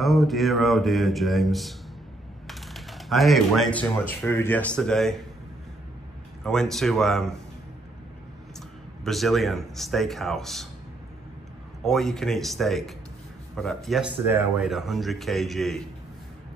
Oh dear, oh dear, James. I ate way too much food yesterday. I went to um, Brazilian steakhouse. All you can eat steak. But uh, yesterday I weighed 100 kg.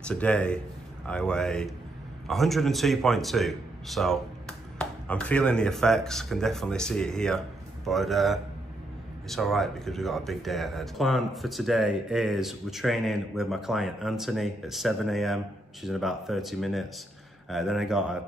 Today I weigh 102.2. So I'm feeling the effects, can definitely see it here. But uh, it's all right because we've got a big day ahead. Plan for today is we're training with my client Anthony at 7 a.m., which is in about 30 minutes. Uh, then I got a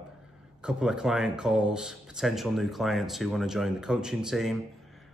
couple of client calls, potential new clients who want to join the coaching team.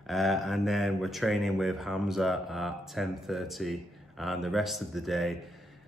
Uh, and then we're training with Hamza at 10.30 and the rest of the day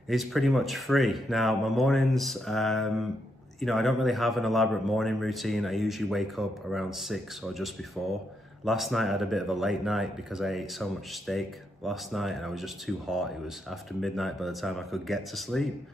is pretty much free. Now, my mornings, um, you know, I don't really have an elaborate morning routine. I usually wake up around six or just before. Last night I had a bit of a late night because I ate so much steak last night and I was just too hot. It was after midnight by the time I could get to sleep.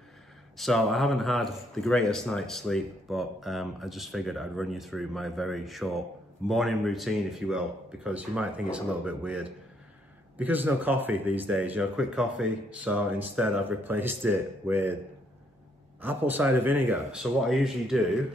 So I haven't had the greatest night's sleep, but um, I just figured I'd run you through my very short morning routine, if you will, because you might think it's a little bit weird. Because there's no coffee these days, you know, quick coffee. So instead I've replaced it with apple cider vinegar. So what I usually do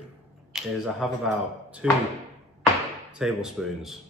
is I have about two tablespoons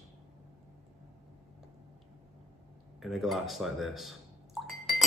in a glass like this.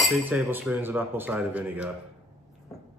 Two tablespoons of apple cider vinegar,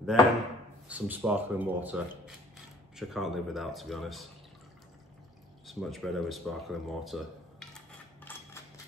then some sparkling water, which I can't live without to be honest. It's much better with sparkling water.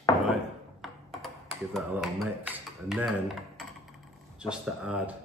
All right, give that a little mix. And then just to add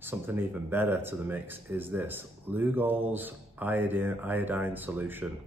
something even better to the mix is this Lugol's iodine, iodine solution.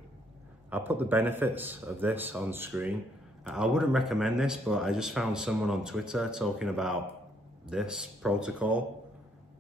I'll put the benefits of this on screen I wouldn't recommend this, but I just found someone on Twitter talking about this protocol.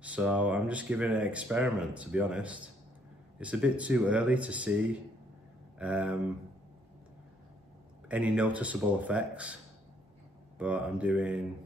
So I'm just giving it an experiment, to be honest. It's a bit too early to see um, any noticeable effects, but I'm doing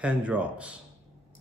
10 drops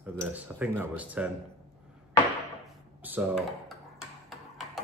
of this. I think that was 10. So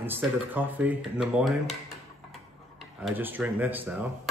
instead of coffee in the morning, I just drink this now.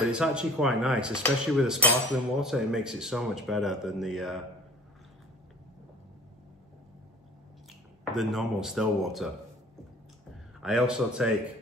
But it's actually quite nice, especially with the sparkling water. It makes it so much better than the uh, the normal still water. I also take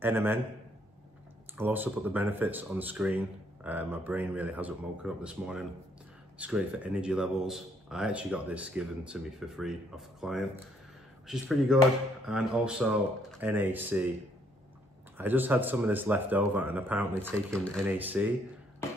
NMN. I'll also put the benefits on the screen. Uh, my brain really hasn't woken up this morning. It's great for energy levels. I actually got this given to me for free off the client, which is pretty good. And also NAC, I just had some of this left over and apparently taking NAC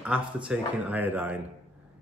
after taking iodine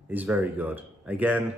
is very good. Again,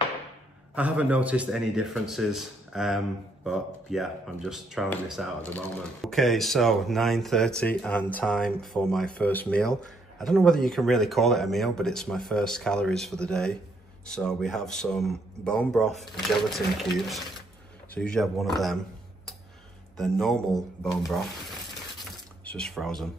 I haven't noticed any differences, um, but yeah, I'm just trying this out at the moment. Okay, so 9.30 and time for my first meal. I don't know whether you can really call it a meal, but it's my first calories for the day. So we have some bone broth gelatin cubes. So usually have one of them. Then normal bone broth it's just frozen.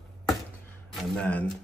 And then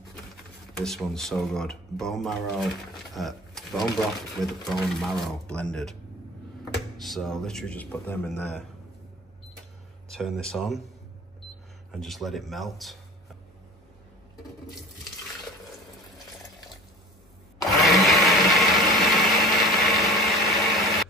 this one's so good. Bone marrow, uh, bone broth with bone marrow blended. So literally just put them in there. Turn this on and just let it melt.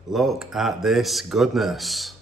Look at this goodness.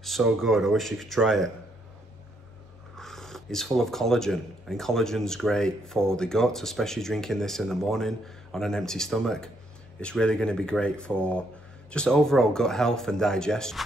So good, I wish you could try it is full of collagen and collagen's great for the guts, especially drinking this in the morning on an empty stomach. It's really gonna be great for just overall gut health and digestion.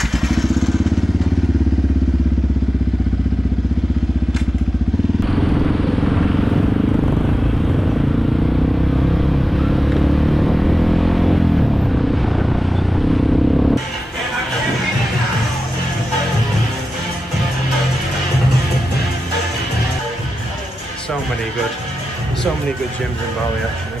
So many good gyms in Bali actually.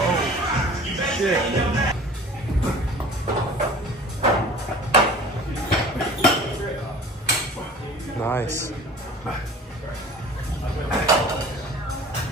Oh, shit. Nice.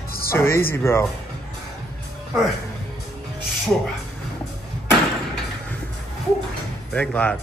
It's too easy, bro. Sure. Big lad.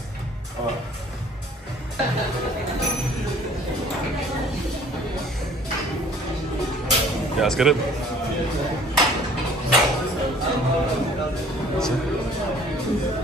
Yeah, let's get it.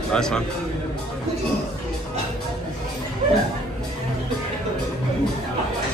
Nice man.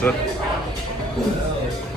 That's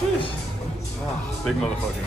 Big motherfucker.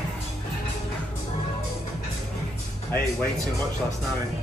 I ate way too much last night.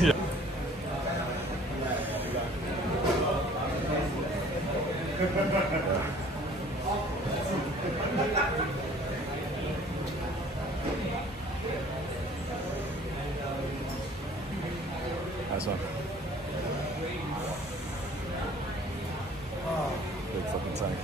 Yeah. Nice one. Big fucking tank.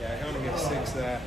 Yeah, I can only get six there.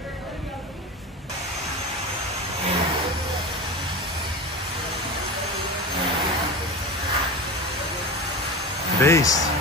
Beast.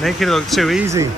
Making it look too easy.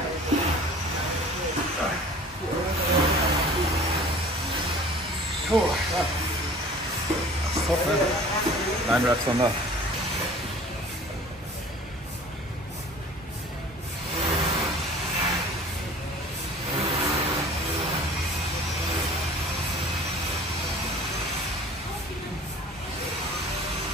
Nine reps on that.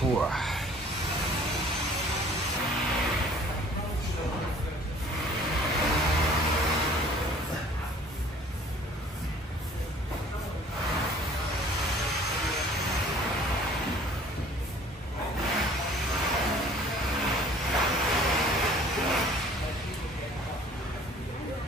Whew.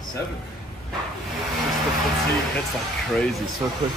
Seven. Just the fatigue hits like crazy so quick.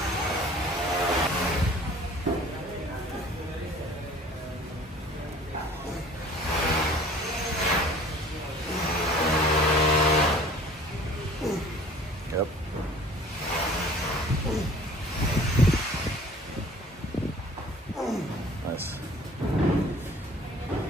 Nice.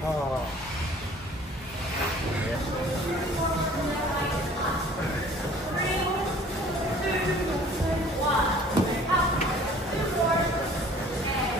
Ah.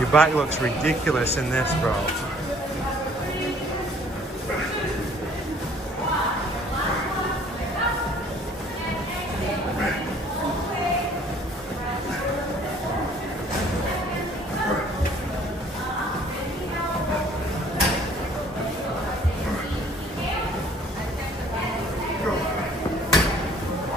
Your back looks ridiculous in this, bro.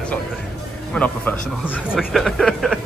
It's good. We're not professionals. It's okay.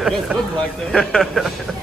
You guys look like that.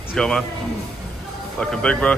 Let's go, man. Fucking big, bro.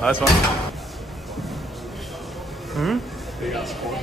Nice one. Hmm? Big ass corner.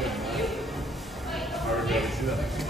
I already see that.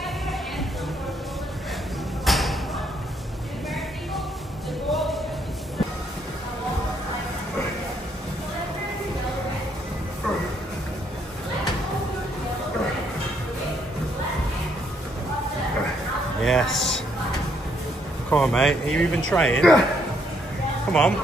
On, mate. Are you even trying? Come on.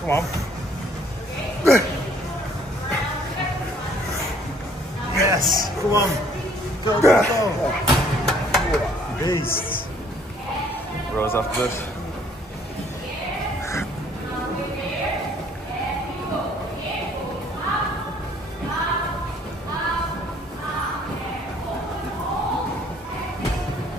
Come on. Yes! Come on! Go, go, go! Beasts! Rows after this.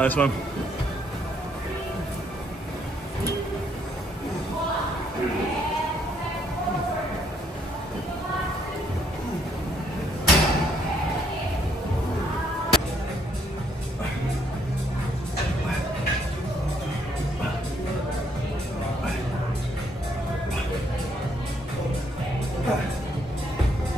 Nice one.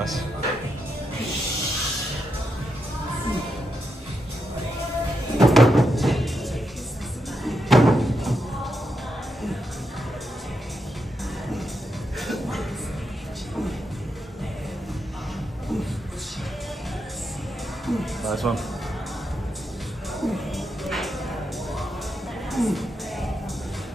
Yeah,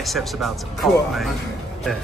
Biceps about to pop, mate. Yeah.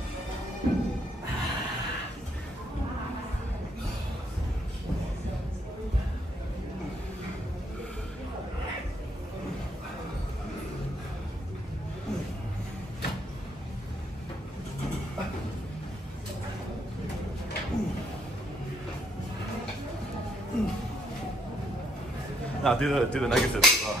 Now do the do the negative. as well.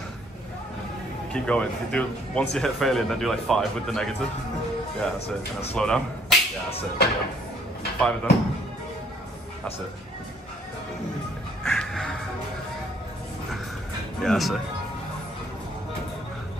Keep going. You do once you hit failure, then do like five with the negative. Yeah, that's it. And then slow down. Yeah, that's it. There you go. Five of them. That's it. Yeah, that's it.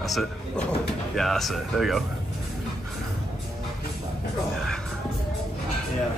That's it. Yeah, that's it. There you go. Yeah.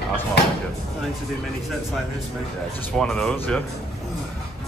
That's what I like it. I need to do many sets like this, mate. Yeah, just one of those, yeah.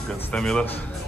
Good stimulus.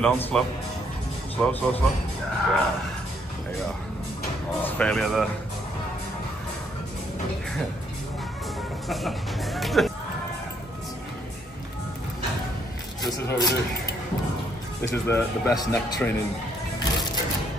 Nice and slow coming down, slow. Slow, slow, slow. Yeah. There you go. Oh, failure eh? there. this is what we do. This is the, the best neck training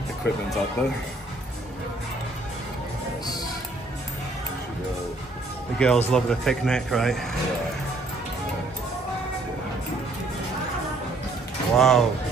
equipment out there. Yes. Go- The girls love the thick neck, right? Yeah. Wow.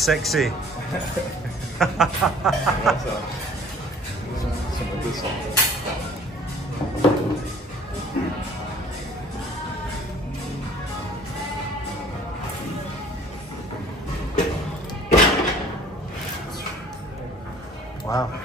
Sexy. That's some of good songs. Wow.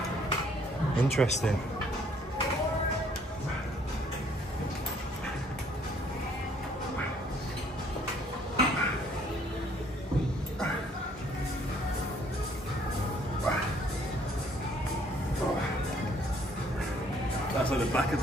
Interesting.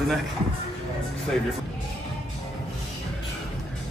The back of the neck. Save your.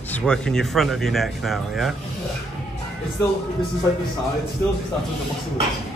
Just working your front of your neck now, yeah? It's still. This is like the side still, because that's what the muscle is.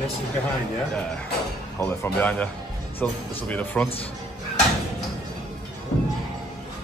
And this is behind, yeah? Yeah. Hold it from behind you. So this will be the front.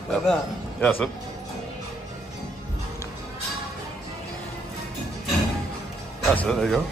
Like that. Yeah, that's it. That's it, there you go.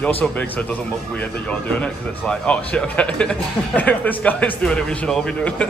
You're so big so it doesn't look weird that you're doing it because it's like, oh shit, okay. if this guy's doing it, we should all be doing it.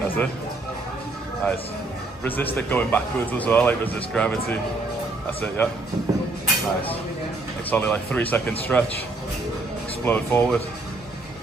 That's it. Nice. Resist it going backwards as well, like resist gravity. That's it, yeah. Nice. Like solid like three second stretch. Explode forward.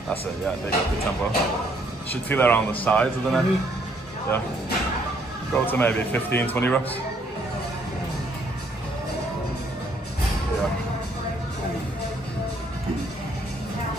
That's it, yeah, big up the tempo. Should feel it around the sides of the neck. Mm-hmm. Yeah. Go to maybe 15, 20 reps. Yeah.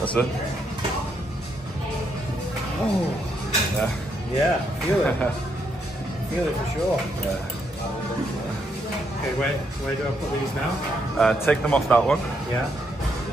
That's it. Oh. Yeah. Yeah, feel it. feel it for sure. Yeah. Okay, where, where do I put these now? Uh, take them off that one, Yeah.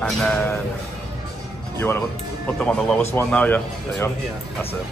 and then you want to put them on the lowest one now, yeah? There you go. one here. That's it.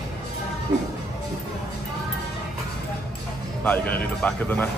Now you're going to do the back of the neck.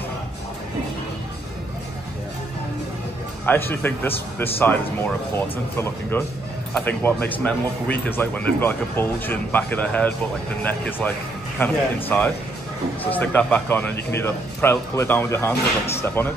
I actually think this this side is more important for looking good. I think what makes men look weak is like when they've got like a bulge in back of their head, but like the neck is like kind of Yeah. inside. So stick that back on, and you can either pull it down with your hands or like step on it.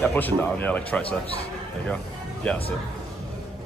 Yeah, push it down. Yeah, like triceps. There you go. Yeah, that's it.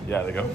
Yeah, there you go.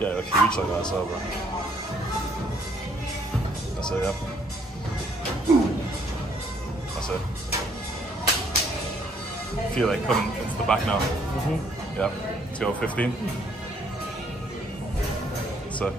Yeah, it looks huge like that, so bro. That's it, yeah. That's it. Feel like coming into the back now. Mm-hmm. Yeah. Let's go 15 so.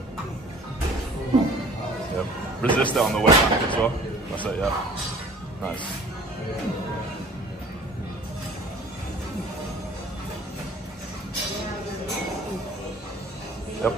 Yep. Resist it on the way back as well. That's it, yeah. Nice. Yep.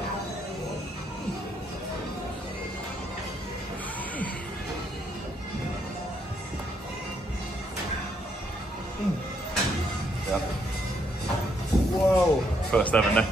Yep. Whoa. First ever neck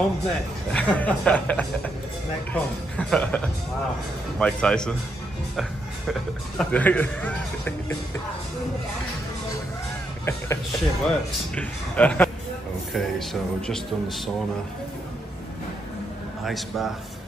pump. Pump neck. neck pump. Wow. Mike Tyson. Shit works. okay, so just done the sauna, ice bath.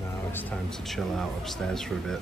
Now it's time to chill out upstairs for a bit.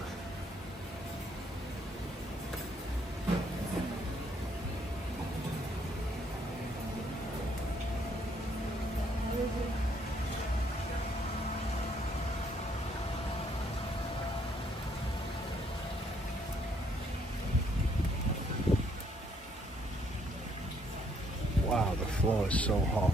Wow, the floor is so hot.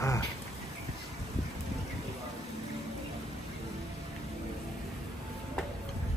Ah.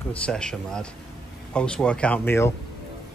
Good session, lad. Post workout meal,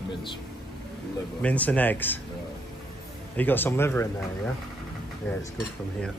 Mince. Liver. mince and eggs. You got some liver in there, yeah? Yeah, it's good from here.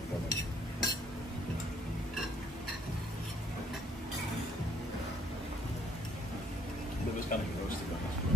Liver's kind of gross to be honest.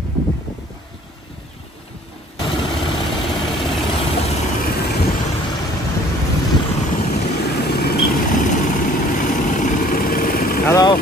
Hello.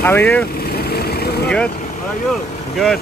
How are you? You good? How are you? Good.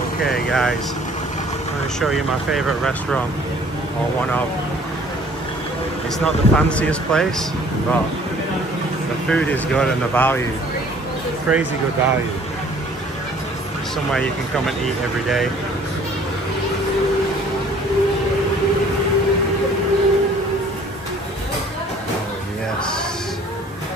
Okay, guys. I'm going to show you my favorite restaurant, or one of. It's not the fanciest place, but the food is good and the value, crazy good value. Somewhere you can come and eat every day.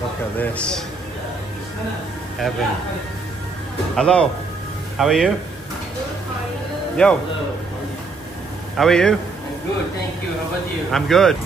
Look at this. Heaven. Hello. How are you? Yo. How are you? I'm good, thank you. How about you? I'm good.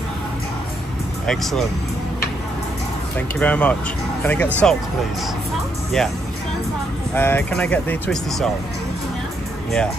Excellent. Thank you very much. Can I get salt, please? Salt? Yeah. Which one salt? Uh, can I get the twisty salt? Yeah.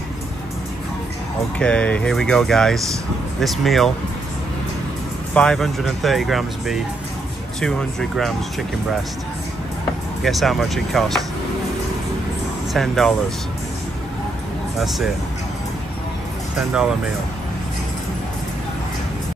Okay, here we go, guys. This meal 530 grams beef, 200 grams chicken breast. Guess how much it cost? $10. That's it. $10 meal.